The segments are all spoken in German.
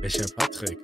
Welcher Patrick?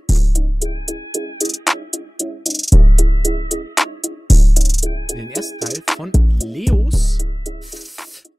Den ersten Teil von Leos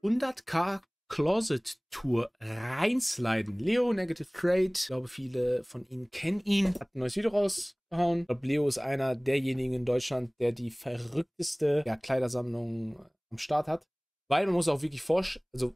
100k Closet Tour reinsliden. Leo, Negative Trade. Ich glaube, viele von Ihnen kennen ihn. Hat ein neues Video rausgehauen. Ich glaube, Leo ist einer derjenigen in Deutschland, der die verrückteste ja, Kleidersammlung am Start hat. Weil man muss auch wirklich vorstellen, also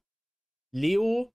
Leo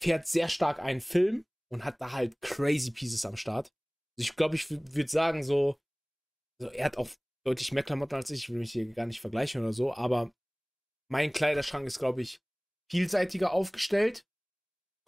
fährt sehr stark einen Film und hat da halt crazy Pieces am Start. Also ich glaube, ich würde sagen, so, also er hat auch deutlich mehr Klamotten als ich. Ich will mich hier gar nicht vergleichen oder so, aber mein Kleiderschrank ist, glaube ich, vielseitiger aufgestellt.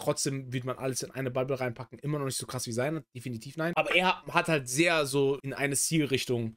Trotzdem wird man alles in eine Bubble reinpacken. Immer noch nicht so krass wie sein, definitiv nein. Aber er hat halt sehr so in eine Zielrichtung,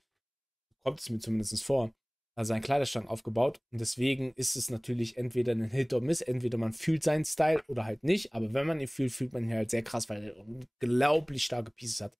kommt es mir zumindest vor, seinen Kleiderschrank aufgebaut. Und deswegen ist es natürlich entweder ein Hit or Miss. Entweder man fühlt seinen Style oder halt nicht. Aber wenn man ihn fühlt, fühlt man ihn halt sehr krass, weil er unglaublich starke Pieces hat.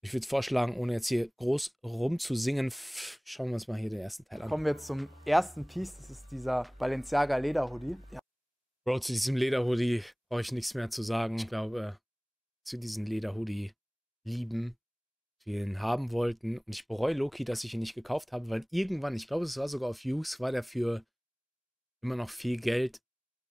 Ich würde vorschlagen, ohne jetzt hier groß rumzusingen, schauen wir uns mal hier den ersten Teil an. Kommen wir zum ersten Piece. Das ist dieser Balenciaga Lederhoodie. Ja. Bro, zu diesem Lederhoodie brauche ich nichts mehr zu sagen. Ich glaube, zu diesem Lederhoodie lieben, ihn haben wollten. Und ich bereue Loki, dass ich ihn nicht gekauft habe, weil irgendwann, ich glaube, es war sogar auf Use, war der für immer noch viel Geld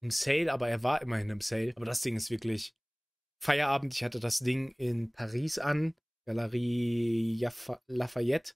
im Sale, aber er war immerhin im Sale. Aber das Ding ist wirklich Feierabend. Ich hatte das Ding in Paris an Galerie Lafayette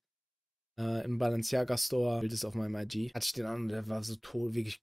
äh, im Balenciaga Store. Bild ist auf meinem IG. Hatte ich den an und der war so toll, wirklich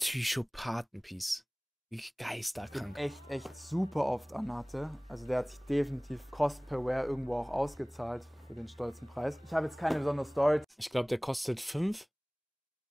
Psychopathen-Piece. Geisterkrank. Echt, echt super oft anhatte. Also der hat sich definitiv Cost per Wear irgendwo auch ausgezahlt für den stolzen Preis. Ich habe jetzt keine besondere Story. Ich glaube, der kostet 5.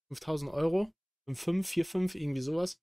5000 Euro. 5, 4, 5, irgendwie sowas.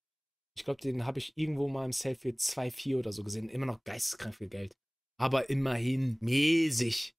Ich glaube, den habe ich irgendwo mal im Sale für 2, 4 oder so gesehen. Immer noch geisteskrank viel Geld aber immerhin mäßig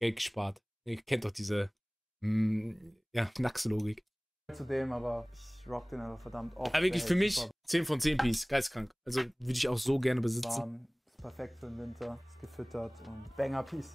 Geld gespart. Ihr kennt doch diese mh, hm, ja, Nax-Logik. Zu dem, aber ich rock den aber verdammt oft. Aber wirklich für mich super. 10 von 10 Piece, geistkrank. Also würde ich auch so gerne besitzen. Warm, ist perfekt für den Winter, ist gefüttert und Banger Piece.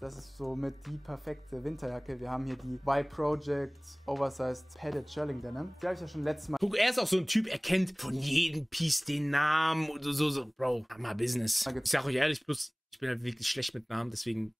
Das ist somit die perfekte Winterjacke. Wir haben hier die Y-Project Oversized Padded Shelling Denim. Die habe ich ja schon letztes Mal. Guck, er ist auch so ein Typ, er kennt von jedem Piece den Namen oder so, so. Bro, Hammer Business. Ich sag euch ehrlich, plus ich bin halt wirklich schlecht mit Namen, deswegen.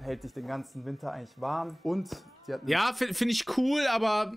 Hält dich den ganzen Winter eigentlich warm. Und die hat Ja, finde find ich cool, aber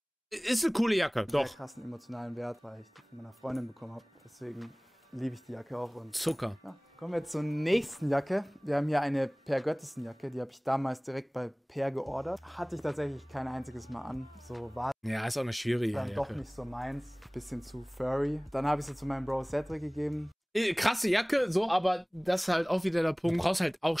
ist eine coole Jacke, doch. Einen krassen emotionalen Wert, weil ich die von meiner Freundin bekommen habe. Deswegen liebe ich die Jacke auch. Und Zucker. Ja, kommen wir zur nächsten Jacke. Wir haben hier eine Per Göttesen Jacke. Die habe ich damals direkt bei Per geordert. Hatte ich tatsächlich kein einziges Mal an. So war Ja, ist auch eine schwierige dann Jacke. doch nicht so meins. Bisschen zu furry. Dann habe ich sie zu meinem Bro Cedric gegeben. Äh, krasse Jacke, so, aber das ist halt auch wieder der Punkt. Du brauchst halt auch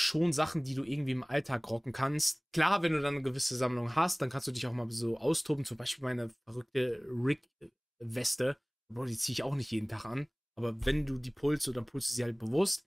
schon Sachen, die du irgendwie im Alltag rocken kannst. Klar, wenn du dann eine gewisse Sammlung hast, dann kannst du dich auch mal so austoben. Zum Beispiel meine verrückte Rick-Weste. Bro, die ziehe ich auch nicht jeden Tag an. Aber wenn du die pulst, so, dann pulst du sie halt bewusst.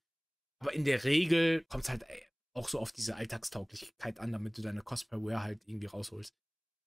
Aber in der Regel kommt es halt ey, auch so auf diese Alltagstauglichkeit an, damit du deine Cosplay-Wear halt irgendwie rausholst.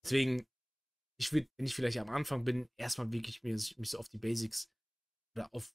Deswegen, ich würde, wenn ich vielleicht am Anfang bin, erstmal wirklich mich, mich so auf die Basics oder auf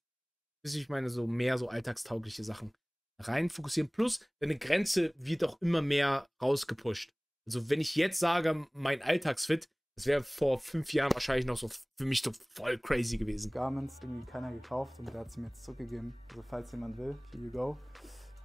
ich meine, so mehr so alltagstaugliche Sachen rein fokussieren. Plus, deine Grenze wird auch immer mehr rausgepusht. Also, wenn ich jetzt sage, mein Alltagsfit, das wäre vor fünf Jahren wahrscheinlich noch so für mich so voll crazy gewesen. Garments irgendwie keiner gekauft und der hat sie mir jetzt zurückgegeben. Also, falls jemand will, here you go.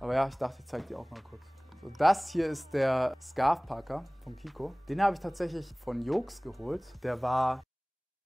Aber ja, ich dachte, ich zeige dir auch mal kurz. So, das hier ist der Scarf Parker von Kiko. Den habe ich tatsächlich von Jokes geholt. Der war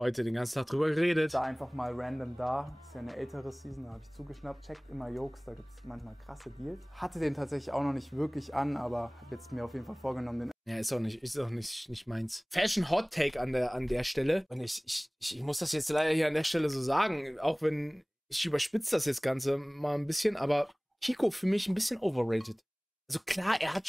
heute den ganzen Tag drüber geredet. Da einfach mal random da. Ist ja eine ältere Season, da habe ich zugeschnappt. Checkt immer Jokes, da gibt es manchmal krasse Deals. Hatte den tatsächlich auch noch nicht wirklich an, aber habe jetzt mir auf jeden Fall vorgenommen, den. Ja, ist auch nicht, ist auch nicht, nicht meins. Fashion Hot Take an der, an der Stelle. Und ich, ich, ich muss das jetzt leider hier an der Stelle so sagen, auch wenn ich überspitze das jetzt Ganze mal ein bisschen, aber Kiko für mich ein bisschen overrated. Also klar, er hat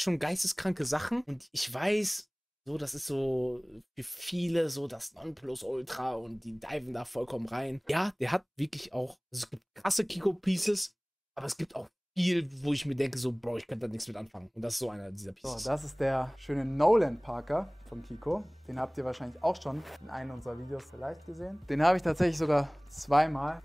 schon geisteskranke Sachen und ich weiß, so, das ist so für viele so das Nonplusultra und die diven da vollkommen rein. Ja, der hat wirklich auch, also es gibt krasse Kiko-Pieces, aber es gibt auch viel, wo ich mir denke, so, Bro, ich könnte da nichts mit anfangen. Und das ist so einer dieser Pieces. So, das ist der schöne Nolan Parker von Kiko. Den habt ihr wahrscheinlich auch schon in einem unserer Videos vielleicht gesehen. Den habe ich tatsächlich sogar zweimal.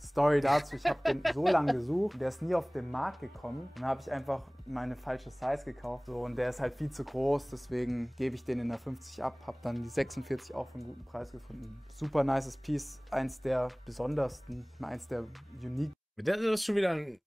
Story dazu, ich habe den so lange gesucht. Der ist nie auf den Markt gekommen. Dann habe ich einfach meine falsche Size gekauft. So, und der ist halt viel zu groß, deswegen gebe ich den in der 50 ab. Habe dann die 46 auch für einen guten Preis gefunden. Super nices Piece. Eins der besondersten, eins der unique. Das ist schon wieder ein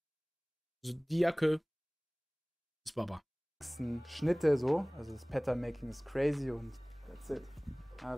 Also die Jacke ist Baba. Schnitte so. Also das Pattern Making ist crazy und that's it.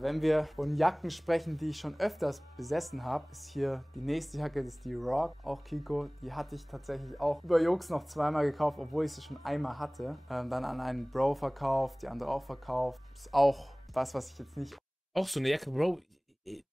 Wenn wir von Jacken sprechen, die ich schon öfters besessen habe, ist hier die nächste Jacke, das ist die Rock, auch Kiko. Die hatte ich tatsächlich auch über Jux noch zweimal gekauft, obwohl ich sie schon einmal hatte. Ähm, dann an einen Bro verkauft, die andere auch verkauft. Ist auch was, was ich jetzt nicht. Auch so eine Jacke, Bro. Ich,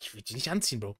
ich will die nicht anziehen, Bro.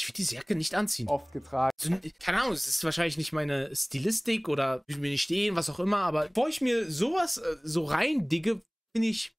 Ich will diese Jacke nicht anziehen. Oft getragen. Also, keine Ahnung, es ist wahrscheinlich nicht meine Stilistik oder will mir nicht stehen, was auch immer, aber bevor ich mir sowas äh, so rein digge, finde ich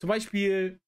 zum Beispiel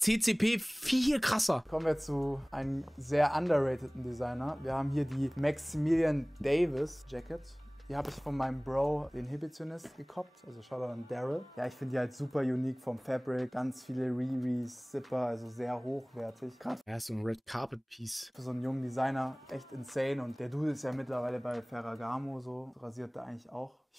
CCP viel krasser. Kommen wir zu einem sehr underrateden Designer. Wir haben hier die Maximilian Davis Jacket. Die habe ich von meinem Bro, den Inhibitionist, gekoppt. Also Shoutout an Daryl. Ja, ich finde die halt super unique vom Fabric. Ganz viele Riris, Zipper, also sehr hochwertig. Gerade ja, so ein Red Carpet Piece. Für so einen jungen Designer echt insane. Und der Dude ist ja mittlerweile bei Ferragamo so. Rasiert da eigentlich auch. Ich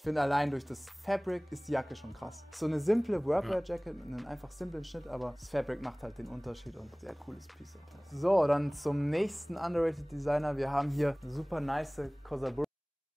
finde allein durch das Fabric ist die Jacke schon krass. So eine simple Workwear-Jacket mit einem einfach simplen Schnitt, aber das Fabric macht halt den Unterschied und sehr cooles Piece. So, dann zum nächsten underrated Designer. Wir haben hier eine super nice Cosaburo.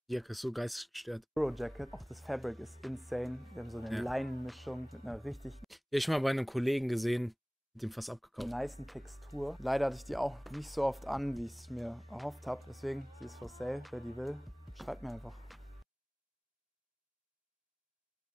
Die Jacke ist so geistesgestört. Jacket. Auch das Fabric ist insane. Wir haben so eine ja. Leinenmischung mit einer richtig. Die ich mal bei einem Kollegen gesehen, mit dem fast abgekauft. Nice Textur. Leider hatte ich die auch nicht so oft an, wie ich es mir erhofft habe. Deswegen, sie ist for sale. Wer die will, schreibt mir einfach.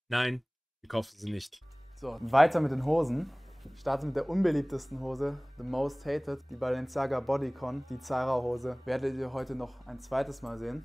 Nein, wir kaufen sie nicht. So, weiter mit den Hosen. Ich starte mit der unbeliebtesten Hose, The Most Hated, die Balenciaga Bodycon, die Zara-Hose. Werdet ihr heute noch ein zweites Mal sehen.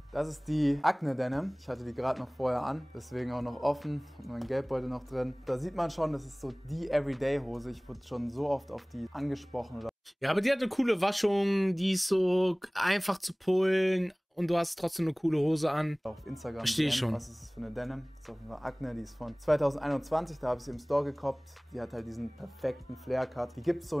Das ist die Acne Denim. Ich hatte die gerade noch vorher an, deswegen auch noch offen. Hab mein Geldbeutel noch drin. Da sieht man schon, das ist so die Everyday-Hose. Ich wurde schon so oft auf die angesprochen. Oder ja, aber die hat eine coole Waschung. Die ist so einfach zu pullen, und du hast trotzdem eine coole Hose an. Auf Instagram. Verstehe ich schon. Was ist das für eine Denim? Das ist auf jeden Fall Acne, die ist von 2021, da habe ich sie im Store gekauft. Die hat halt diesen perfekten Flare-Cut. Die gibt es so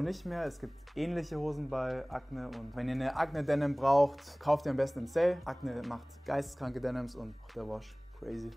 nicht mehr. Es gibt ähnliche Hosen bei Acne und wenn ihr eine Acne-Denim braucht, kauft ihr am besten im Sale. Acne macht geisteskranke Denims und der Wash. Crazy.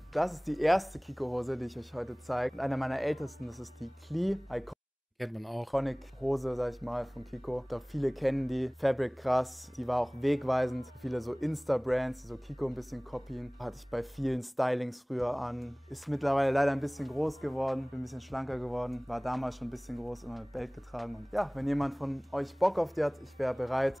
Das ist die erste Kiko-Hose, die ich euch heute zeige. Einer meiner ältesten, das ist die Klee Icon. Kennt man auch. Iconic Hose, sag ich mal, von Kiko. Da viele kennen die. Fabric krass. Die war auch wegweisend. Viele so Insta-Brands, die so Kiko ein bisschen copien. Hatte ich bei vielen Stylings früher an. Ist mittlerweile leider ein bisschen groß geworden. Bin ein bisschen schlanker geworden. War damals schon ein bisschen groß, immer mit Belt getragen. Und ja, wenn jemand von euch Bock auf die hat, ich wäre bereit,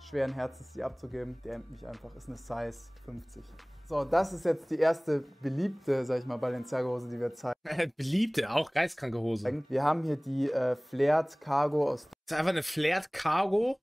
schweren Herzens die abzugeben. Der mich einfach. Ist eine Size 50. So, das ist jetzt die erste beliebte, sag ich mal, Balenciaga-Hose, die wir zeigen. beliebte, auch geistkranke Hose. Wir haben hier die äh, Flared Cargo aus. Das ist einfach eine Flared Cargo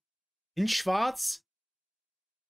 in schwarz,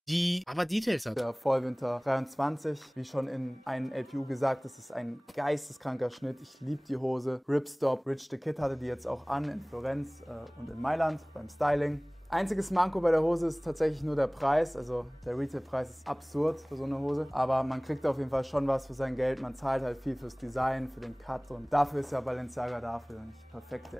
die aber Details hat. Der Vollwinter 23, wie schon in einem LPU gesagt, das ist ein geisteskranker Schnitt. Ich liebe die Hose. Ripstop, Rich the Kid hatte die jetzt auch an in Florenz äh, und in Mailand beim Styling. Einziges Manko bei der Hose ist tatsächlich nur der Preis. Also der Retailpreis ist absurd für so eine Hose. Aber man kriegt auf jeden Fall schon was für sein Geld. Man zahlt halt viel fürs Design, für den Cut. Und dafür ist ja Balenciaga dafür. Nicht perfekte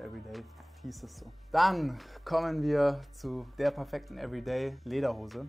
Everyday Pieces so. Dann kommen wir zu der perfekten Everyday Lederhose.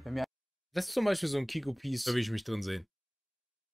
das ist zum Beispiel so ein Kiko-Piece, da will ich mich drin sehen.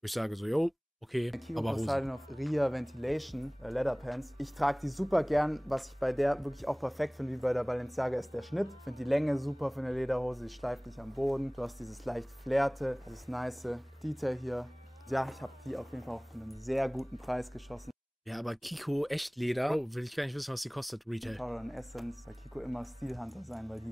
Wo ich sage so, yo, Okay, Kiko aber Poseidon auf Ria Ventilation äh, Leather Pants. Ich trage die super gern. Was ich bei der wirklich auch perfekt finde, wie bei der Balenciaga, ist der Schnitt. Ich finde die Länge super für eine Lederhose. Sie schleift nicht am Boden. Du hast dieses leicht flairte, dieses nice Detail hier. Ja, ich habe die auf jeden Fall auch für einen sehr guten Preis geschossen. Ja, aber Kiko Echtleder, oh, will ich gar nicht wissen, was die kostet, Retail. Powder und Essence, bei Kiko immer Stilhunter sein, weil die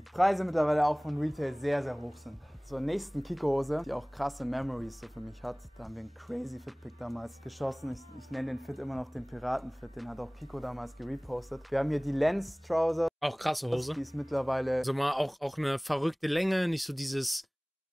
Preise mittlerweile auch von Retail sehr, sehr hoch sind. Zur nächsten Kiko-Hose, die auch krasse Memories so für mich hat. Da haben wir einen crazy Fit-Pick damals geschossen. Ich, ich nenne den Fit immer noch den Piraten-Fit, den hat auch Kiko damals gerepostet. Wir haben hier die Lens-Trouser. Auch krasse Hose. Die ist mittlerweile... Also mal auch, auch eine verrückte Länge, nicht so dieses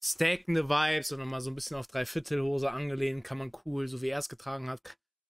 stackende Vibe, sondern mal so ein bisschen auf Dreiviertelhose angelehnt, kann man cool, so wie er es getragen hat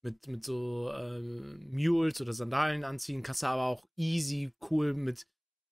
mit, mit so äh, Mules oder Sandalen anziehen. Kannst du aber auch easy, cool mit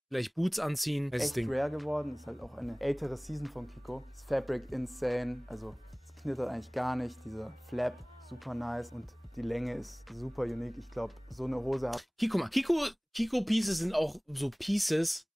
vielleicht Boots anziehen. Echt Ding. rare geworden. Ist halt auch eine ältere Season von Kiko. Das Fabric insane. Also es knittert eigentlich gar nicht. Dieser Flap super nice und die Länge ist super unique. Ich glaube, so eine Hose hat. Kiko mal. Kiko, Kiko Pieces sind auch so Pieces,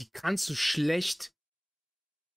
die kannst du schlecht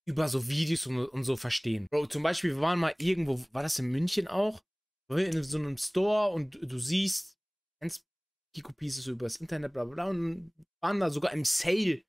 über so Videos und, und so verstehen. Bro, zum Beispiel, wir waren mal irgendwo, war das in München auch? in so einem Store und du siehst, kennst Kiko Pieces über das Internet, bla bla, und waren da sogar im Sale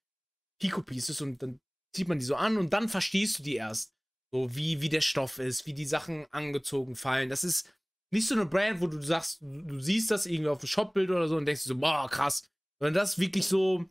Kiko Pieces und dann zieht man die so an und dann verstehst du die erst. So wie, wie der Stoff ist, wie die Sachen angezogen fallen. Das ist nicht so eine Brand, wo du sagst, du, du siehst das irgendwie auf dem Shopbild oder so und denkst so, boah, krass. Sondern das ist wirklich so,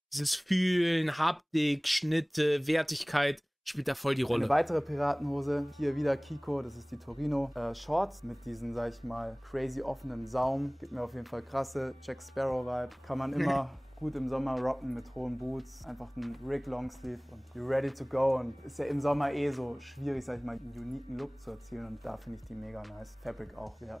dieses Fühlen, Haptik, Schnitte, Wertigkeit spielt da voll die Rolle. Eine weitere Piratenhose, hier wieder Kiko, das ist die Torino äh, Shorts mit diesen, sag ich mal, crazy offenen Saum. Gibt mir auf jeden Fall krasse Jack Sparrow Vibe. Kann man immer gut im Sommer rocken mit hohen Boots. Einfach ein Rig Longsleeve und you're ready to go. Und ist ja im Sommer eh so schwierig, sag ich mal, einen uniken Look zu erzielen. Und da finde ich die mega nice. Fabric auch sehr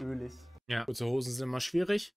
ölig. Ja, kurze Hosen sind immer schwierig.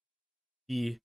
Die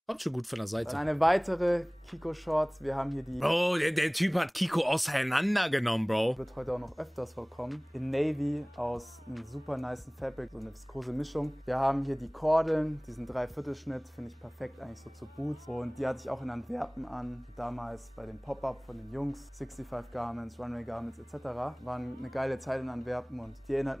Kommt schon gut von der Seite. Dann eine weitere Kiko Shorts. Wir haben hier die. Bro, der, der Typ hat Kiko auseinandergenommen, Bro. Wird heute auch noch öfters vorkommen. In Navy aus einem super nice Fabric, so eine viskose Mischung. Wir haben hier die Kordeln, diesen Dreiviertelschnitt, finde ich perfekt eigentlich so zu Boots. Und die hatte ich auch in Antwerpen an, damals bei dem Pop-Up von den Jungs. 65 Garments, Runway Garments etc. War eine geile Zeit in Antwerpen und die erinnert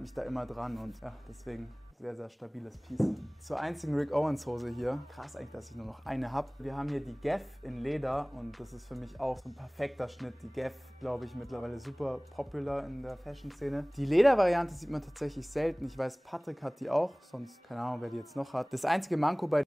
mich da immer dran. Und ja, deswegen sehr, sehr stabiles Piece. Zur einzigen Rick Owens Hose hier. Krass eigentlich, dass ich nur noch eine habe. Wir haben hier die Geff in Leder und das ist für mich auch so ein perfekter Schnitt. Die Geff, glaube ich, mittlerweile super popular in der Fashion-Szene. Die Ledervariante sieht man tatsächlich selten. Ich weiß, Patrick hat die auch, sonst keine Ahnung, wer die jetzt noch hat. Das einzige Manko bei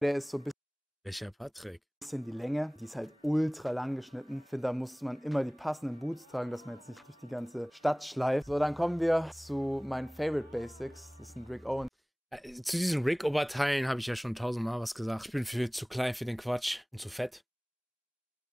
der ist so ein bisschen welcher Patrick? Bisschen die Länge, die ist halt ultra lang geschnitten. Ich finde, da muss man immer die passenden Boots tragen, dass man jetzt nicht durch die ganze Stadt schleift. So, dann kommen wir zu meinen Favorite Basics. Das sind Rick Owens. Äh, zu diesen Rick-Oberteilen habe ich ja schon tausendmal was gesagt. Ich bin für, zu klein für den Quatsch und zu fett.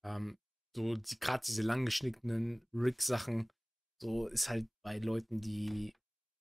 Ähm, so die, gerade diese lang geschnittenen Rick-Sachen, so ist halt bei Leuten, die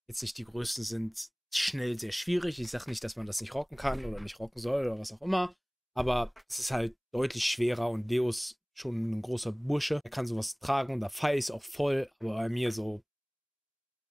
jetzt nicht die größten sind, schnell sehr schwierig. Ich sage nicht, dass man das nicht rocken kann oder nicht rocken soll oder was auch immer. Aber es ist halt deutlich schwerer und Leo ist schon ein großer Bursche. Er kann sowas tragen und da feiere ich es auch voll. Aber bei mir so,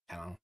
keine Ahnung.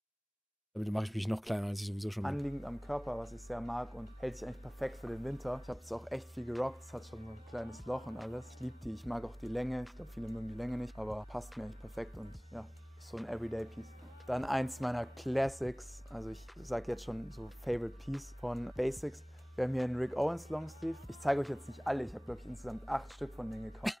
Damit mache ich mich noch kleiner, als ich sowieso schon bin. Anliegend am Körper, was ich sehr mag und hält sich eigentlich perfekt für den Winter. Ich habe es auch echt viel gerockt. Es hat schon so ein kleines Loch und alles. Ich liebe die. Ich mag auch die Länge. Ich glaube, viele mögen die Länge nicht, aber passt mir eigentlich perfekt und ja, ist so ein Everyday-Piece. Dann eins meiner Classics, also ich sage jetzt schon so Favorite Piece von Basics. Wir haben hier einen Rick Owens Longsleeve. Ich zeige euch jetzt nicht alle. Ich habe, glaube ich, insgesamt acht Stück von denen gekauft.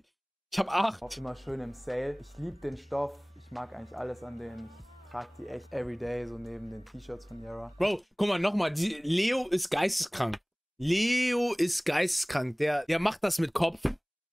ich habe acht. Auch immer schön im Sale. Ich liebe den Stoff. Ich mag eigentlich alles an denen. Ich trage die echt everyday, so neben den T-Shirts von Yara. Bro, guck mal nochmal. Leo ist geisteskrank. Leo ist geisteskrank. Der, der macht das mit Kopf.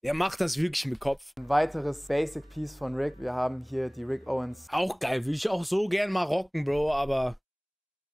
Der macht das wirklich mit Kopf. Ein weiteres Basic Piece von Rick. Wir haben hier die Rick Owens. Auch geil. Würde ich auch so gern mal rocken, Bro. Aber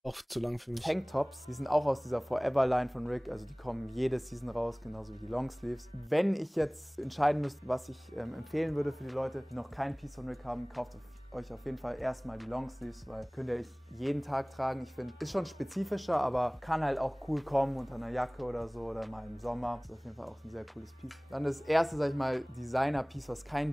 auch zu lang für mich. Tanktops, die sind auch aus dieser Forever-Line von Rick, also die kommen jede Season raus, genauso wie die Longsleeves. Wenn ich jetzt entscheiden müsste, was ich ähm, empfehlen würde für die Leute, die noch kein Piece von Rick haben, kauft euch auf jeden Fall erstmal die Longsleeves, weil könnt ihr euch jeden Tag tragen. Ich finde, ist schon spezifischer, aber kann halt auch cool kommen unter einer Jacke oder so oder mal im Sommer. Ist auf jeden Fall auch ein sehr cooles Piece. Dann das erste, sag ich mal, Designer-Piece, was kein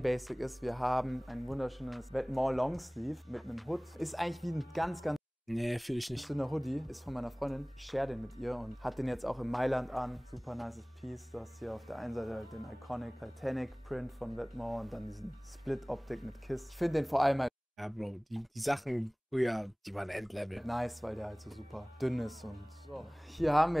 Basic ist. Wir haben ein wunderschönes Vetements Longsleeve mit einem Hood. Ist eigentlich wie ein ganz, ganz Nee, fühle ich nicht. So eine Hoodie ist von meiner Freundin. Ich share den mit ihr und hat den jetzt auch in Mailand an. Super nice Piece. Du hast hier auf der einen Seite halt den Iconic Titanic Print von Vetements und dann diesen Split-Optik mit Kiss. Ich finde den vor allem halt. Ja, Bro, die, die Sachen früher, die waren Endlevel. Nice, weil der halt so super dünn ist und so. Hier haben wir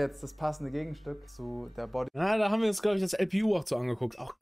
jetzt das passende Gegenstück zu der Body. Ja, da haben wir uns, glaube ich, das LPU auch so angeguckt. Auch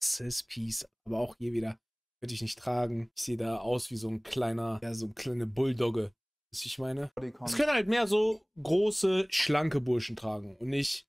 krasses Piece, aber auch hier wieder. Würde ich nicht tragen. Ich sehe da aus wie so ein kleiner, ja, so ein kleine Bulldogge was ich meine. Es können halt mehr so große, schlanke Burschen tragen und nicht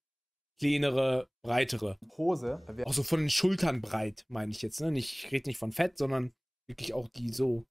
kleinere, breitere. Hose. Auch so von den Schultern breit, meine ich jetzt. Ne? Nicht, ich rede nicht von Fett, sondern wirklich auch die so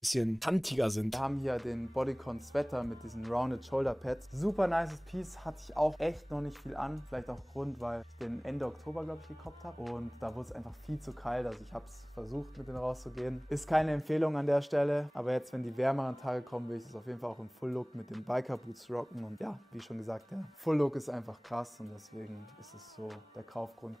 bisschen kantiger sind. Wir haben hier den Bodycon Sweater mit diesen Rounded Shoulder Pads. Super nices Piece, hatte ich auch echt noch nicht viel an. Vielleicht auch Grund, weil ich den Ende Oktober, glaube ich, gekauft habe. Und da wurde es einfach viel zu kalt. Also ich habe es versucht, mit denen rauszugehen. Ist keine Empfehlung an der Stelle. Aber jetzt, wenn die wärmeren Tage kommen, will ich es auf jeden Fall auch im Full Look mit den Biker Boots rocken. Und ja, wie schon gesagt, der Full Look ist einfach krass. Und deswegen ist es so der Kaufgrund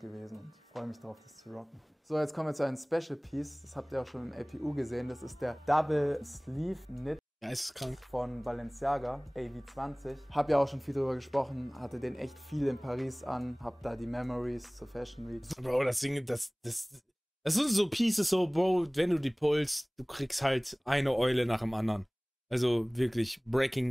gewesen. Und ich freue mich darauf, das zu rocken. So, jetzt kommen wir zu einem Special Piece. Das habt ihr auch schon im APU gesehen. Das ist der Double Sleeve Knit Geisteskrank. Von Balenciaga, AV20. Hab ja auch schon viel drüber gesprochen, hatte den echt viel in Paris an, hab da die Memories zur Fashion Week. Bro, das Ding, das, das, das sind so Pieces, so, Bro, wenn du die pulst, du kriegst halt eine Eule nach dem anderen. Also wirklich Breaking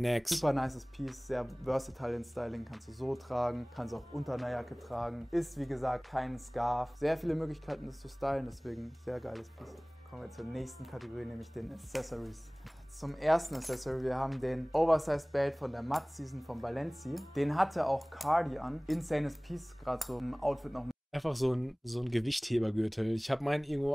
Necks. Super nices Piece, sehr versatile in Styling. Kannst du so tragen, kannst auch unter einer Jacke tragen. Ist wie gesagt kein Scarf. Sehr viele Möglichkeiten, das zu stylen, deswegen sehr geiles Piece. Kommen wir zur nächsten Kategorie, nämlich den Accessories. Zum ersten Accessory, wir haben den Oversized Belt von der Mud Season von Balenci. Den hatte auch Cardi an. Insanes Piece, gerade so im Outfit noch Einfach so ein, so ein Gewichthebergürtel. Ich habe meinen irgendwo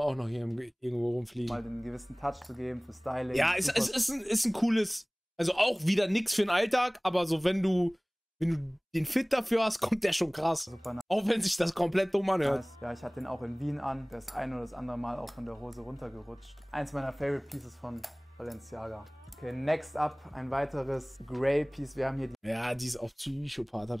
auch noch hier irgendwo rumfliegen. mal den gewissen Touch zu geben für Styling. Ja, es, es ist, ein, ist ein cooles, also auch wieder nix für den Alltag, aber so wenn du, wenn du den Fit dafür hast, kommt der schon krass. super nice. Auch wenn sich das komplett dumm anhört. Ja, ich hatte den auch in Wien an. Der ist ein oder das andere Mal auch von der Hose runtergerutscht. Eins meiner Favorite Pieces von Balenciaga. Okay, next up ein weiteres Grey Piece. Wir haben hier die Ja, die ist auch Psychopath, habe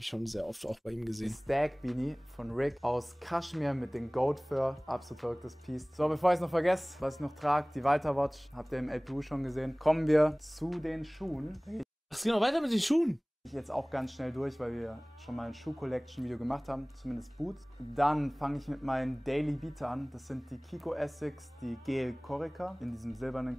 ich schon sehr oft auch bei ihm gesehen. Stag Beanie von Rick aus Kaschmir mit den Goat Fur. Absolut verrücktes Piece. So, bevor ich es noch vergesse, was ich noch trage, die Walter Watch. Habt ihr im LPU schon gesehen. Kommen wir zu den Schuhen. Gehe Ach, genau, weiter mit den Schuhen. Ich jetzt auch ganz schnell durch, weil wir schon mal ein Schuh-Collection-Video gemacht haben, zumindest Boots. Dann fange ich mit meinen Daily Beater an. Das sind die Kiko Essex, die Gel Corica in diesem silbernen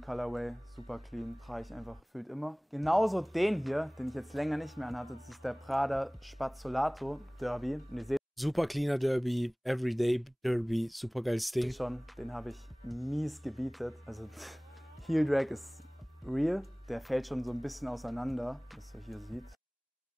Colorway. Super clean, trage ich einfach gefühlt immer. Genauso den hier, den ich jetzt länger nicht mehr anhatte, das ist der Prada Spazzolato Derby. Und ihr seht Super cleaner Derby, Everyday Derby, super geiles Ding. schon, den habe ich mies gebietet. Also Heel Drag ist real. Der fällt schon so ein bisschen auseinander, was ihr hier sieht.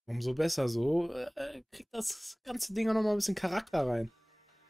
Umso besser so, äh, kriegt das ganze Ding auch nochmal ein bisschen Charakter rein.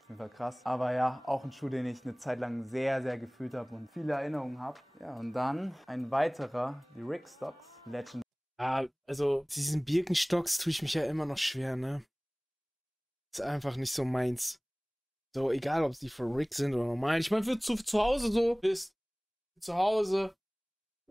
Auf jeden Fall krass. Aber ja, auch ein Schuh, den ich eine Zeit lang sehr, sehr gefühlt habe und viele Erinnerungen habe. Ja, und dann ein weiterer, die Rick Stocks Legend. Ah, also diesen Birkenstocks tue ich mich ja immer noch schwer, ne? Ist einfach nicht so meins. So, egal ob die von Rick sind oder normal. Ich meine, für zu, zu Hause so bist. Zu Hause.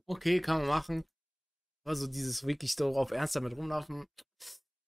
Okay, kann man machen. Also dieses wirklich so auf Ernst damit rumlaufen.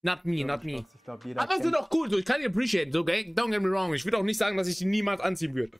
Not me, not me. Glaube, jeder Aber sind auch cool, so ich kann die appreciaten, so, okay? don't get me wrong. Ich würde auch nicht sagen, dass ich die niemals anziehen würde.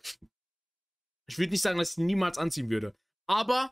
Ich würde nicht sagen, dass ich die niemals anziehen würde. Aber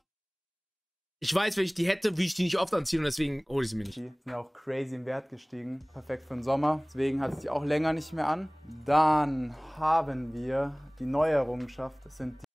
ich weiß, wenn ich die hätte, wie ich die nicht oft anziehen und deswegen hole ich sie mir nicht. Die sind ja auch crazy im Wert gestiegen. Perfekt für den Sommer. Deswegen hat es die auch länger nicht mehr an. Dann haben wir die neue Errungenschaft. Das sind die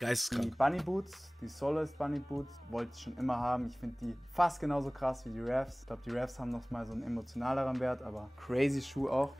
Die Geisteskrank. Bunny Boots, die Solace Bunny Boots, wollte ich schon immer haben. Ich finde die fast genauso krass wie die Ravs. Ich glaube, die Ravs haben noch mal so einen emotionaleren Wert, aber crazy Schuh auch.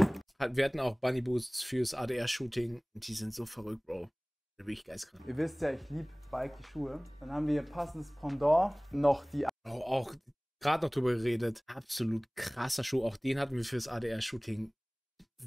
Wir hatten auch Bunny Boosts fürs ADR-Shooting und die sind so verrückt, Bro. Da bin ich geistkrank. Ihr wisst ja, ich liebe Bikey Schuhe. Dann haben wir hier passendes Pendant, noch die Auch, auch gerade noch drüber geredet. Absolut krasser Schuh. Auch den hatten wir fürs ADR-Shooting.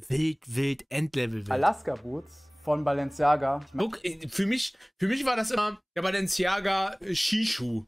Wild, wild, Endlevel wild. Alaska Boots von Balenciaga. Guck, äh, für mich, für mich war das immer der Balenciaga äh, Skischuh.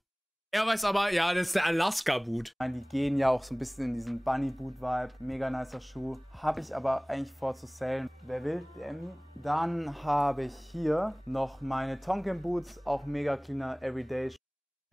Er weiß aber, ja, das ist der Alaska-Boot. die gehen ja auch so ein bisschen in diesen Bunny Boot Vibe. Mega nicer Schuh. Habe ich aber eigentlich vor zu sellen. Wer will, DM. Dann habe ich hier noch meine Tonkin Boots. Auch mega cleaner Everyday Schuh.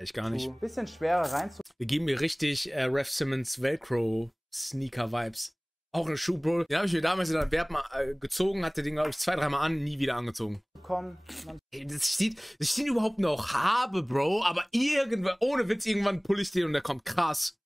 Ich gar nicht. Bisschen schwerer reinzu. Wir geben mir richtig äh, Ref Simmons Velcro Sneaker Vibes. Auch ein Schuh, Bro. Den habe ich mir damals in der Werb mal äh, gezogen, hatte den, glaube ich, zwei, dreimal an, nie wieder angezogen. kommen. Ey, das steht, das steht überhaupt noch habe, Bro, aber irgendwann, ohne Witz, irgendwann pull ich den und der kommt krass.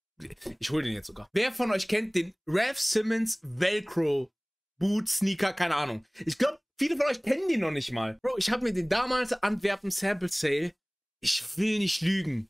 Ich hole den jetzt sogar. Wer von euch kennt den Ralph Simmons Velcro Boot Sneaker? Keine Ahnung. Ich glaube, viele von euch kennen den noch nicht mal. Bro, ich habe mir den damals Antwerpen Sample Sale, ich will nicht lügen,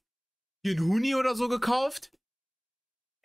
für einen Huni oder so gekauft.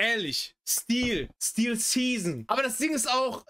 Ehrlich, Steel, Steel Season. Aber das Ding ist auch,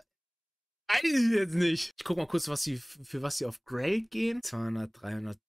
Weiß ich jetzt nicht. Ich guck mal kurz, was sie, für was sie auf Grade gehen. 200, 300.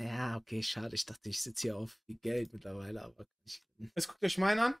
Ja, okay, schade. Ich dachte, ich sitze hier auf viel Geld mittlerweile, aber ich, Jetzt guckt euch meinen an.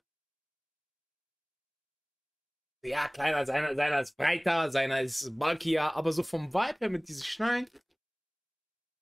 Ja, kleiner, seiner, seiner ist breiter, seiner ist bulkier, aber so vom Vibe her mit diesen Schnallen.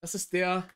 Das ist der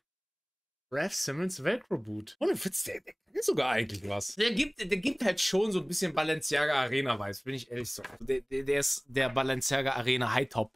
Ralph Simmons Velcro Boot. Ohne Witz, der, der kann sogar eigentlich was. Der gibt, der gibt halt schon so ein bisschen Balenciaga Arena Vibes, bin ich ehrlich so. Der, der, der ist der Balenciaga Arena High Top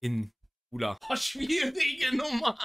in Ula. Oh, schwierige Nummer.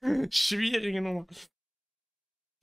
schwierige Nummer.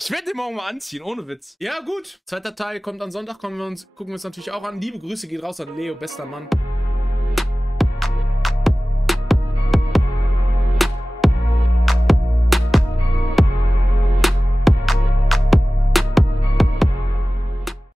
Ich werde den morgen mal anziehen, ohne Witz. Ja, gut. Zweiter Teil kommt am Sonntag, kommen wir uns, gucken wir uns natürlich auch an. Liebe Grüße geht raus an Leo, bester Mann.